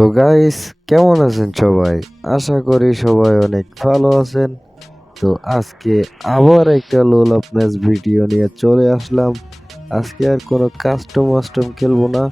তো গাইস কেমন আছেন সবাই? আশা করি সবাই অনেক ভালো আছেন। তো আজকে আবার একটা লোল আপ ম্যাচ ভিডিও নিয়ে চলে আসলাম। আজকে আর কোনো কাস্টম মাস্টম খেলব না,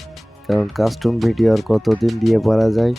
কারণ কাস্টম ভিডিও আর কতদিন দিয়ে পারা যায়,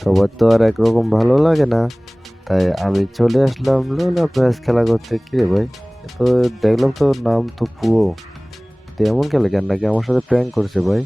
সবার তো আর একরকম ভালো লাগে না। তাই আমি চলে আসলাম লোল আপ ম্যাচ খেলা করতে। কি ভাই? তো দেখলাম তো নাম তো পুরো তো এমন খেলে কেন? নাকি আমার সাথে প্র্যাঙ্ক করছে ভাই?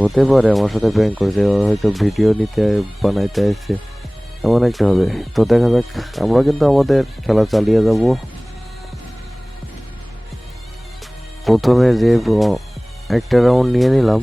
হতে পারে, আমার সাথে প্র্যাঙ্ক করেছে হয়তো ভিডিও নিতে, বানাইতে আসছে। এমন একটা হবে। তো দেখা যাক, আমরা কিন্তু আমাদের খেলা চালিয়ে যাব। প্রথমে যে একটা রাউন্ড নিয়ে নিলাম।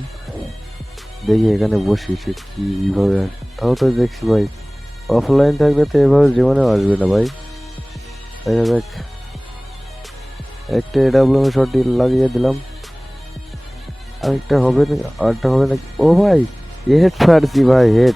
দেখি এখানে বসি সে কীভাবে। তাও তো দেখছি ভাই অফলাইন থাকলে তো এভাবে জীবনেও আসবে না ভাই। দেখা যাক। একটা এডাব্লিউএম শট লাগিয়ে দিলাম। আরেকটা হবে না আরেকটা হবে নাকি? ও ভাই, হেড ফারছি ভাই, হেড।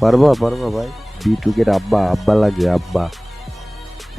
পারবা পারবা ভাই? বি টুকের আব্বা আব্বা লাগে, আব্বা।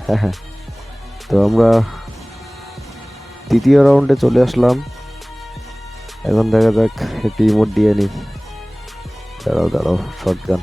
তো আমরা তৃতীয় রাউন্ডে চলে আসলাম। এখন দেখা যাক একটি ইমোট দিয়ে নি। দাঁড়াও দাঁড়াও শর্ট গান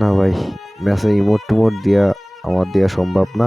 না ভাই ম্যাচে ইমোট টিমোট দিয়া, আমার দেওয়া সম্ভব না।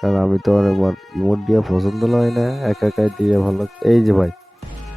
কারণ আমি তো আমার ইমোট দিয়ে পছন্দ হয় না, একা একাই দিয়ে ভালো এই যে ভাই,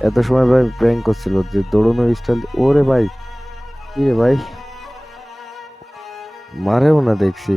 এত সময় ভাই প্র্যাঙ্ক করছিল যে দৌড়ানোর স্টাইল ওরে ভাই, কি রে ভাই? মারেও না দেখছি।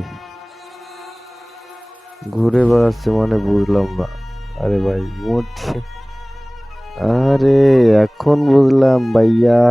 ঘুরে বেড়াচ্ছে মানে বুঝলাম না। আরে ভাই ইমোট আরে, এখন বুঝলাম ভাইয়া।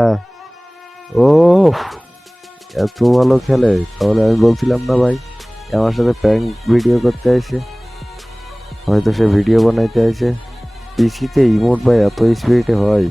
ও এত ভালো খেলে, তাহলে আমি বলছিলাম না ভাই। আমার সাথে প্র্যাঙ্ক ভিডিও করতে আসে। হয়তো সে ভিডিও বানাইতে আসে। পিসিতে ইমোট ভাই এত স্পিডে হয়।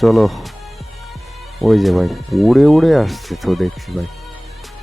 চলো। ওই যে ভাই, উড়ে উড়ে আসছে তো দেখছি ভাই।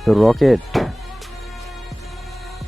তো রকেট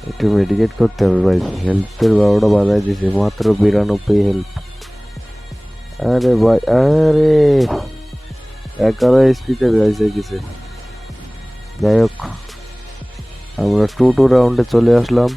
একটু মেডিকেট করতে হবে ভাই। হেলথের বারোটা বাজায় দিছে মাত্র বিরানব্বই হেল্প আরে ভাই, আরে! এগারো স্পিডে বেড়াইছে গেছে। যাই হোক আমরা টু টু রাউন্ডে চলে আসলাম।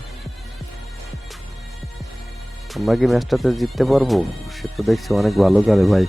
আমরা কি ম্যাচটাতে জিততে পারব? সে তো দেখছি অনেক ভালো খেলে ভাই।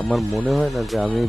আমার মনে হয় না যে আমি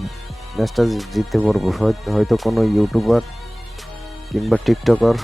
ম্যাচটা জিততে পারব। হয়তো কোনো ইউটিউবার কিংবা টিকটকার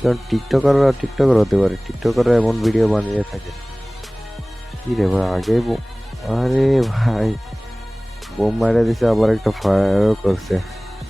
কারণ টিকটকাররা টিকটকার হতে পারে। টিকটকাররা এমন ভিডিও বানিয়ে থাকে। কি রে ভাই, আগে আরে ভাই, বোম মারা দিছে, আবার একটা ফায়ারও করছে।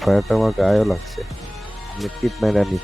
ফায়ারটা আমার গায়েও লাগছে। মিটকিট মেরা নি।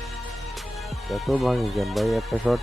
এত ভাঙি কেন ভাই? একটা শট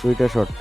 দুইটা শট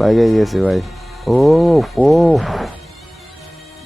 লাগে গেছে ভাই। ও ও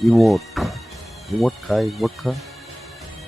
ইমোট। ইমোট খা ইমোট খা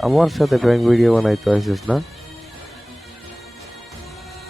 আমার সাথে প্র্যাঙ্ক ভিডিও বানাইতে আসিস না?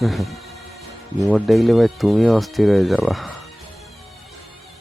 ইমোট দেখলে ভাই তুমিও অস্থির হয়ে যাবা।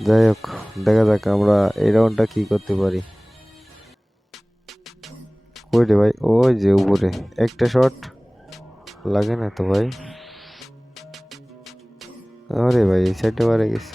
যাই হোক, দেখা যাক আমরা এই রাউন্ডটা কি করতে পারি। কই রে ভাই। ওই যে উপরে। একটা শট লাগে না তো ভাই। আরে ভাই, এই সাইডে বারে গেছে।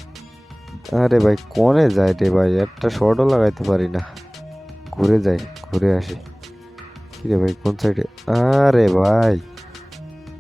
আরে ভাই, কোনে যায় রে ভাই? একটা শটও লাগাইতে পারি না। ঘুরে যাই, ঘুরে আসি। কি রে ভাই, কোন সাইডে আরে ভাই,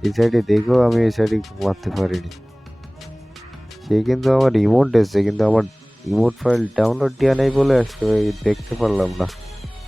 এই সাইডে দেখেও আমি এই সাইডে মারতে পারিনি। সে কিন্তু আমার রিমোট এসছে, কিন্তু আমার রিমোট ফাইল ডাউনলোড দেওয়া নেই বলে আজকে ভাই দেখতে পারলাম না।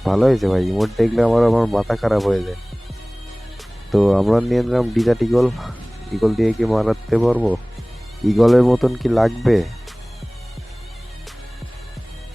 ভালো হয়েছে ভাই ইমোট দেখলে আমার আমার মাথা খারাপ হয়ে যায়। তো আমরা নিয়ে নিলাম ডিজাট ইগল ইগল দিয়ে কি মারাতে পারব? ইগলের মতন কি লাগবে?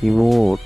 ইমোট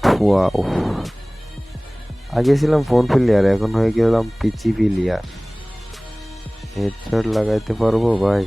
আগে ছিলাম ফোন প্লেয়ার এখন হয়ে গেলাম পিচি প্লেয়ার হেডশট লাগাইতে পারব ভাই?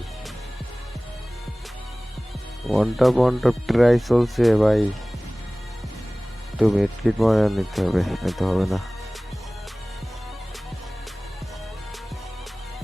One tap one tap try চলছে ভাই। তো মেডকিট মারা নিতে হবে নিতে হবে না।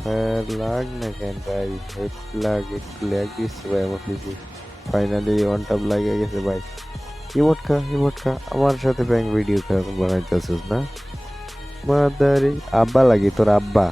ফায়ার লাগ না কেন ভাই? হেড লাগ, একটু ল্যাগ দিচ্ছে ভাই আমার পিসি ফাইনালি ওয়ান টপ লাগে গেছে ভাই। ইমোট খা আমার সাথে ব্যাংক ভিডিও খা বানাইতেছিস না? মাদারি, আব্বা লাগি, তোর আব্বা।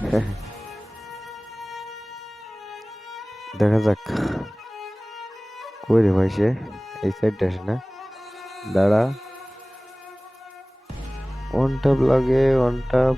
দেখা যাক। কই রে ভাই সে? এই সাইডটা আসে না? দাঁড়া। ওয়ান টাপ লাগে ওয়ান টাপ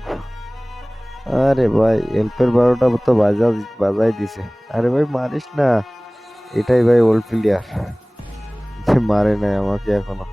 আরে ভাই, এলপের বারোটা তো বাজা বাজাই দিছে। আরে ভাই, মারিস না। এটাই ভাই ওল্ড প্লেয়ার যে মারে নাই আমাকে এখনও।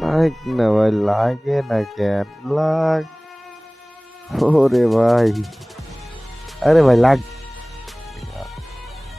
লাগ না ভাই, লাগে না কেন? লাগ ওরে ভাই। আরে ভাই, লাগ।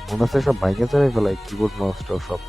মনে হচ্ছে সব ভাইকে চলে ফেলাই কিবোর্ড নষ্ট সব।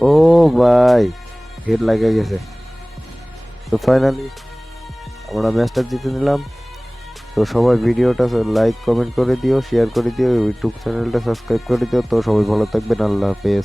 ও ভাই হেড লাগে গেছে। তো ফাইনালি আমরা ম্যাচটা জিতে নিলাম। তো সবাই ভিডিওটা লাইক কমেন্ট করে দিও শেয়ার করে দিও, ইউটিউব চ্যানেলটা সাবস্ক্রাইব করে দিও। তো সবাই ভালো থাকবেন, আল্লাহ হাফেজ।